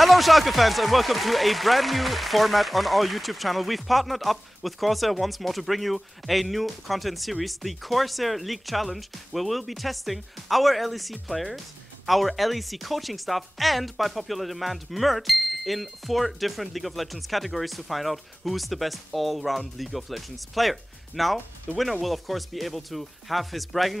Hello, Schalke fans, and welcome to a brand new format on our YouTube channel. We've partnered up with Corsair once more to bring you a new content series, the Corsair League Challenge, where we'll be testing our LEC players, our LEC coaching staff, and by popular demand, Mert in four different League of Legends categories to find out who's the best all round League of Legends player. Now, the winner will of course be able to have his bragging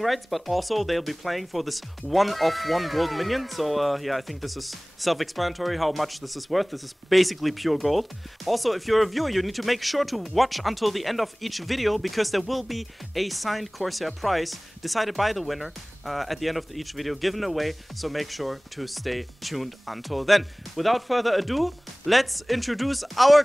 rights, but also they'll be playing for this one of one gold minion. So uh, yeah, I think this is self-explanatory how much this is worth. This is basically pure gold. Also, if you're a viewer, you need to make sure to watch until the end of each video because there will be a signed Corsair prize decided by the winner uh, at the end of the, each video given away. So make sure to stay tuned until then. Without further ado, let's introduce our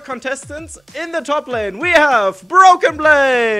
contestants in the top lane. We have Broken Blade.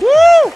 Woo!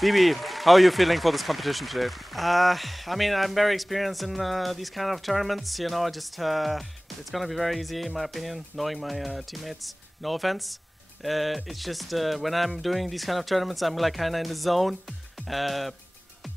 BB, how are you feeling for this competition today? Uh, I mean, I'm very experienced in uh, these kind of tournaments. You know, just uh, it's gonna be very easy in my opinion, knowing my uh, teammates. No offense. Uh, it's just uh, when I'm doing these kind of tournaments, I'm like kind of in the zone. Uh,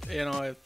you know. It,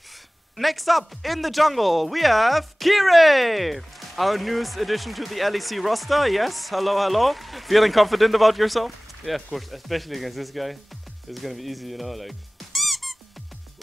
Next up in the jungle, we have Kirei, our newest addition to the LEC roster. Yes, hello, hello. Feeling confident about yourself? Yeah, of course, especially against this guy. It's gonna be easy, you know, like.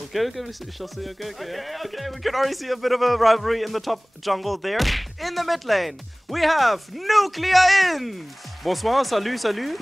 Okay, okay, we shall see. Okay, okay, yeah. Okay, okay, we can already see a bit of a rivalry in the top jungle there. In the mid lane, we have Nuclear In. Bonsoir, salut, salut.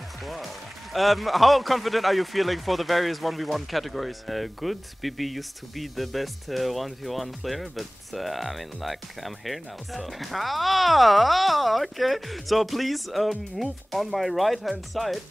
Um, how confident are you feeling for the various 1v1 categories? Uh, good. BB used to be the best uh, 1v1 player, but uh, I mean, like, I'm here now, so. ah, okay. So please um, move on my right hand side.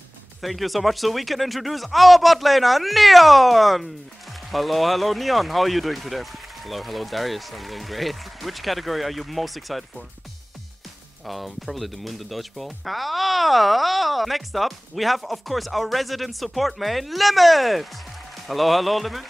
Thank you so much. So we can introduce our bot laner, Neon. Hello, hello, Neon. How are you doing today? Hello, hello, Darius. I'm doing great. Which category are you most excited for? Um, probably the Mundo Dodgeball. Ah, next up, we have, of course, our resident support main, Limit. Hello, hello, Limit.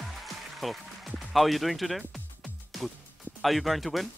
Hello. How are you doing today? Good. Are you going to win?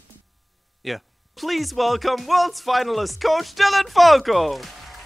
Yeah. Please welcome world's finalist, Coach Dylan Falco.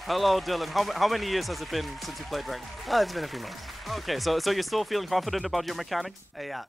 Hello, Dylan. How, how many years has it been since you played ranked? oh, it's been a few months. Okay, so so you're still feeling confident about your mechanics? Uh, yeah.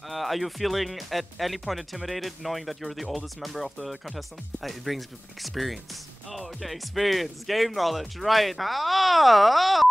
Uh, are you feeling at any point intimidated, knowing that you're the oldest member of the contestants? Uh, it brings experience. Oh, okay, experience, game knowledge, right? Ah!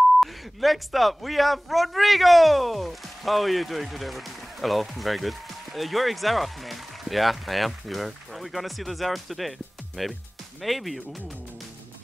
Next up, we have Rodrigo. How are you doing today, Rodrigo? Hello, very good. Uh, you're a Xerath, man. Yeah, I am. You heard? Are we gonna see the Xerath today? Maybe. Maybe. Ooh,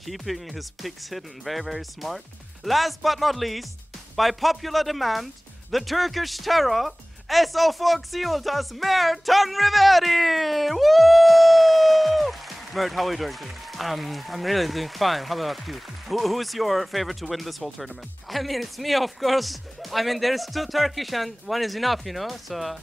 keeping his picks hidden, very very smart. Last but not least, by popular demand, the Turkish terror, SO4 Xiultas, Mert Tanriverdi! Woo! Mert, how are you doing today? Um, I'm really doing fine. How about you? Who, who's your favorite to win this whole tournament? I mean, it's me, of course. I mean, there's two Turkish and one is enough, you know. So,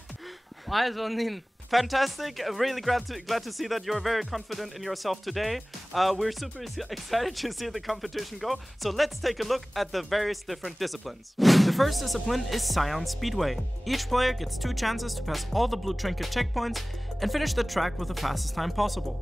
eyes on him. Fantastic. Really glad to, glad to see that you're very confident in yourself today. Uh, we're super excited to see the competition go. So let's take a look at the various different disciplines. The first discipline is Sion Speedway. Each player gets two chances to pass all the blue trinket checkpoints and finish the track with the fastest time possible.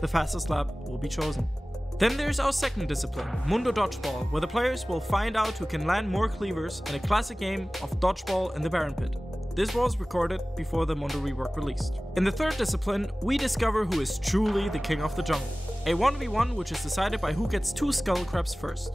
The fastest lap will be chosen. Then there's our second discipline, Mundo Dodgeball, where the players will find out who can land more cleavers in a classic game of dodgeball in the Baron Pit. This was recorded before the Mundo rework released. In the third discipline, we discover who is truly the king of the jungle. A 1v1 which is decided by who gets two scuttle crabs first.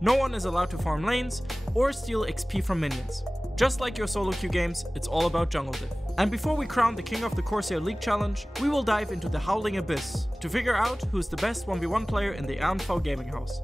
No one is allowed to farm lanes or steal XP from minions. Just like your solo queue games, it's all about jungle diff. And before we crown the king of the Corsair League Challenge, we will dive into the Howling Abyss to figure out who's the best 1v1 player in the ANV Gaming House.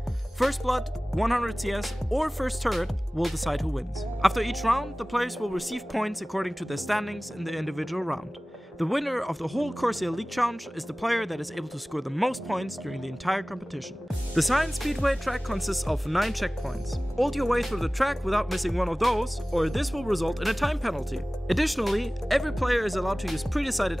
First Blood, 100 CS, or First Turret will decide who wins. After each round, the players will receive points according to their standings in the individual round. The winner of the whole Corsair League Challenge is the player that is able to score the most points during the entire competition. The Sion Speedway track consists of 9 checkpoints. Hold your way through the track without missing one of those, or this will result in a time penalty. Additionally, every player is allowed to use pre-decided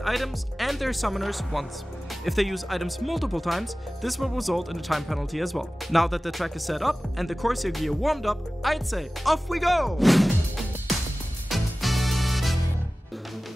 items and their summoners once. If they use items multiple times, this will result in a time penalty as well. Now that the track is set up and the Corsair gear warmed up, I'd say off we go!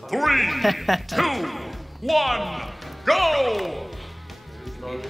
Three, two, one, go! Okay.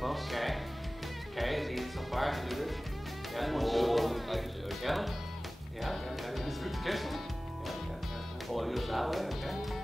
Okay. Okay, zie je het zo vaak doe dit? Ja, oh, ja. Ja, ja, ja. Is het goed Ja, ja, ja. Oh, heel snel, hè? Oké.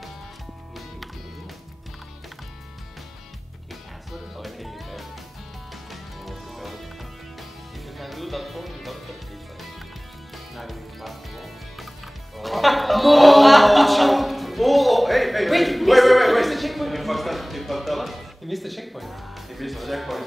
Oh, Oh! hey, hey, wait, wait, wait, wait, wait. the checkpoint? You fucked up. You fucked up. You missed the checkpoint. You missed the checkpoint.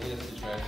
Yeah, that's the trash.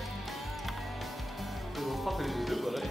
Wat fuck is dit dubbel, hè?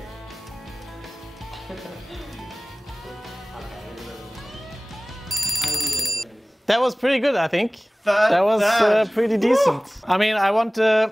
That was pretty good, I think. That, That was uh, pretty decent. I mean, I want uh,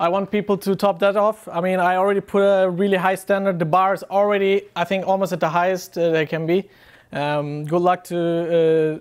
I want people to top that off. I mean, I already put a really high standard. The bar is already, I think, almost at the highest uh, they can be. Um, good luck to uh,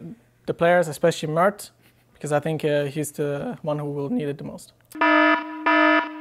the players, especially Mert, because I think uh, he's the one who will need it the most.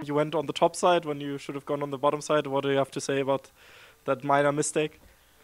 You went on the top side when you should have gone on the bottom side. What do you have to say about that minor mistake?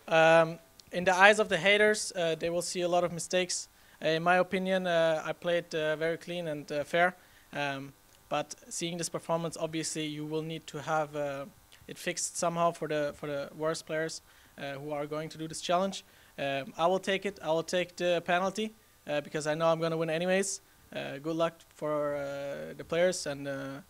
Um, in the eyes of the haters, uh, they will see a lot of mistakes. In my opinion, uh, I played uh, very clean and uh, fair. Um, but seeing this performance, obviously, you will need to have uh, it fixed somehow for the for the worst players uh, who are going to do this challenge. Um, I will take it. I will take the penalty uh, because I know I'm going to win anyways. Uh, good luck for uh, the players, and uh,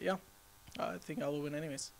yeah, I think I will win anyways.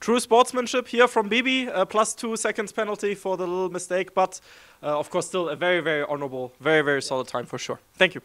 True sportsmanship here from Bibi, uh, plus two seconds penalty for the little mistake, but uh, of course, still a very, very honorable, very, very solid time for sure. Thank you.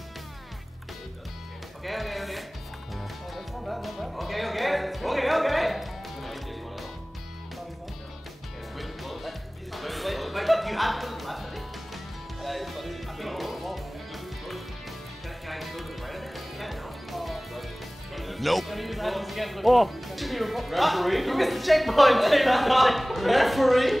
Missed the checkpoint! Referee!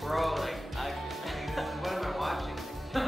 Bro, like, I, I mean, what am I watching? Come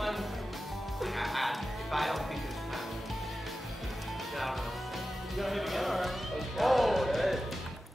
on. Like, I, I, if I don't think it's time, I don't know. Oh,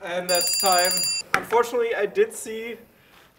and that's time. Unfortunately, I did see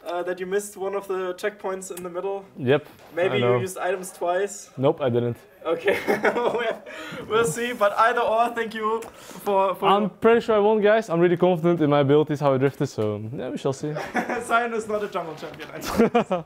uh, that you missed one of the checkpoints in the middle. Yep. Maybe you used items twice. Nope, I didn't. Okay, we'll- see. But either or, thank you for for I'm pretty sure I won, guys. I'm really confident in my abilities, how I drifted, so yeah, we shall see. Sion is not a jungle champion.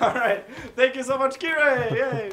All right, thank you so much, Kirei. Yay.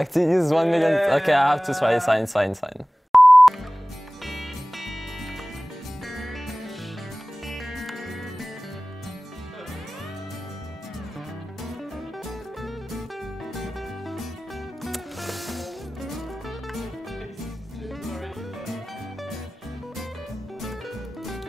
I have to use one million. Okay, I have to try. Sign, sign, sign.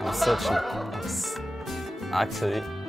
I'm such a. Actually.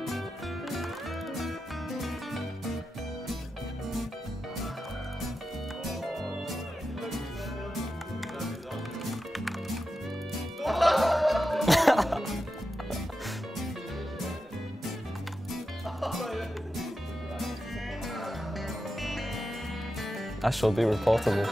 I shall be reportable.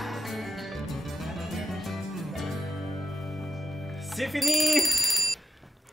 Fini.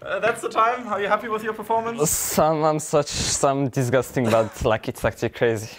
Uh, that's the time. Are you happy with your performance? Some, I'm such some disgusting, but like it's actually crazy.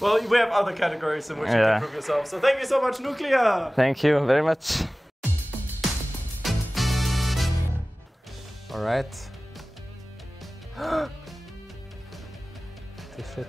Well, we have other categories in which you can prove yourself. So thank you so much, Nuclear. Thank you very much. Right. This shit.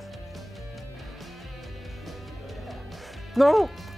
No! No!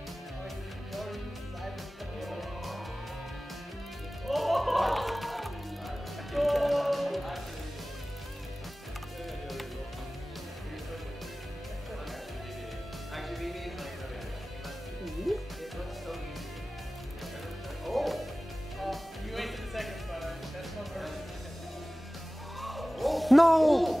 No!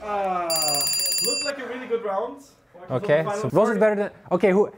Ah, looked like a really good round. Okay, so was it better than. Okay, who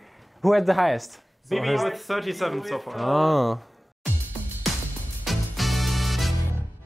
who had the highest? BB with 37 so far. Oh.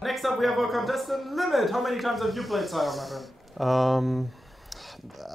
Next up, we have our contestant Limit. How many times have you played Sion, my friend? Um,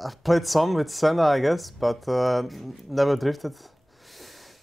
I've played some with Senna, I guess, but uh, never drifted,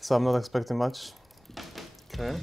so I'm not expecting much. Okay.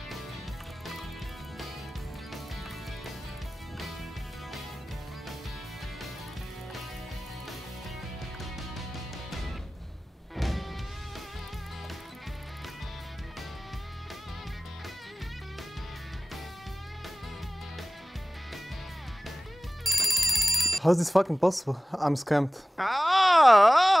How's this fucking possible? I'm scammed. Ah!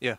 Yeah.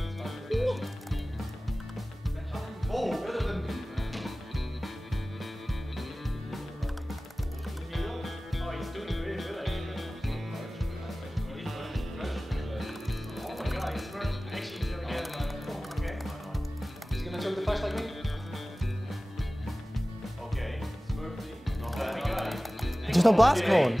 There's no blast cone.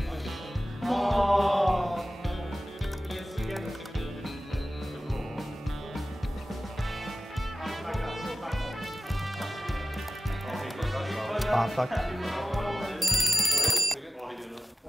Ah, fuck.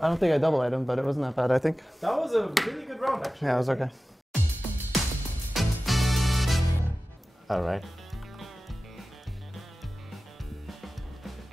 I don't think I double him, but it wasn't that bad, I think. That was a really good round, actually. Yeah, it was okay. Alright.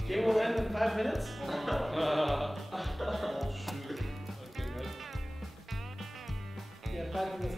Game will end in five minutes. yeah, five minutes.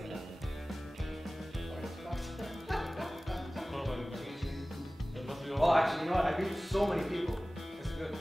Oh, actually, you know what? I beat so many people. It's good.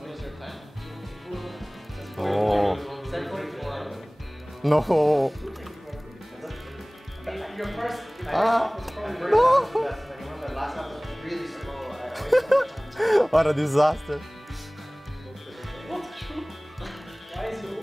What is your time? Oh. Said 24. No. Your first. Ah. No. No. The last one was really slow. What a disaster.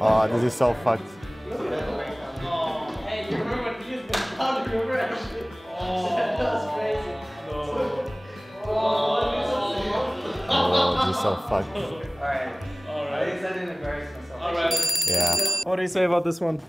Oh, this is so fucked. Oh, hey, you remember when he has been found? Remember actually? Oh, that was crazy. Oh, this is so fucked. Alright. Alright. I think I didn't embarrass myself. Alright. Yeah. What do you say about this one?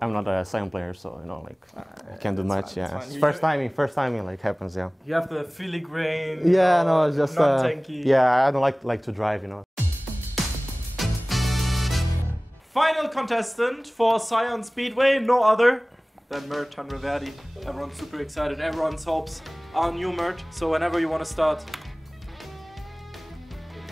I'm not a Sion player, so you know, like I can't do much. fine, yeah, it's. It's first timing, first timing, like happens. Yeah. You have the filigrane. Yeah, uh, no, it's just uh, yeah. I don't like like to drive, you know. Final contestant for Sion Speedway, no other than Mert Tanriverdi. Everyone's super excited. Everyone's hopes are on Mert. So whenever you want to start.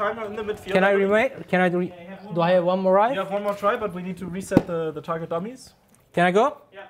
Already a very good time in the midfield. Can I remain? Can I do? Do I have one more You ride? have one more try, but we need to reset the, the target dummies. Can I go? Yeah.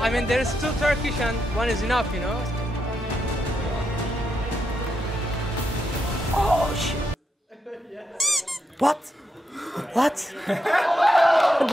I mean, there's two Turkish and one is enough, you know. Oh shit. What? What? the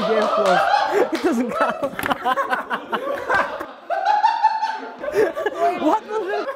game's closed. It doesn't count. What the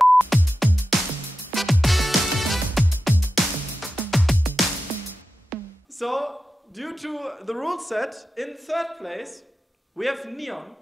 So, due to the rule set, in third place, we have Neon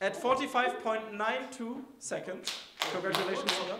at 45.92 seconds. Congratulations on.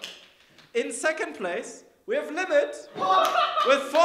In second place, we have Limit with 45,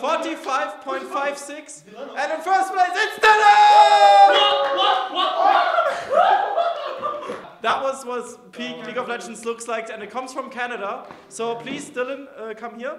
45.56. And in first place, it's Dylan! That was what peak League of Legends looks like, and it comes from Canada. So please, Dylan, uh, come here.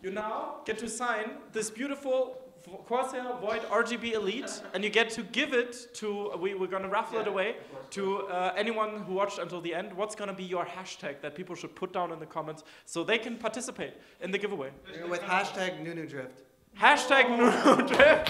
You now get to sign this beautiful Corsair Void RGB Elite, and you get to give it to. We, we're gonna raffle it away to uh, anyone who watched until the end. What's gonna be your hashtag that people should put down in the comments so they can participate in the giveaway? With hashtag NuNuDrift. Hashtag NuNuDrift.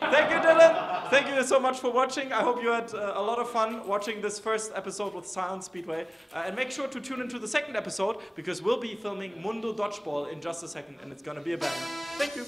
Thank you, Dylan. Thank you so much for watching. I hope you had uh, a lot of fun watching this first episode with Silent Speedway. Uh, and make sure to tune into the second episode because we'll be filming Mundo Dodgeball in just a second and it's gonna be a banger. Thank you.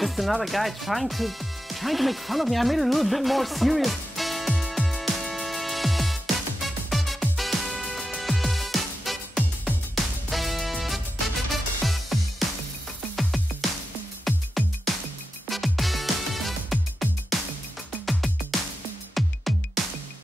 Just another guy trying to trying to make fun of me. I made it a little bit more serious.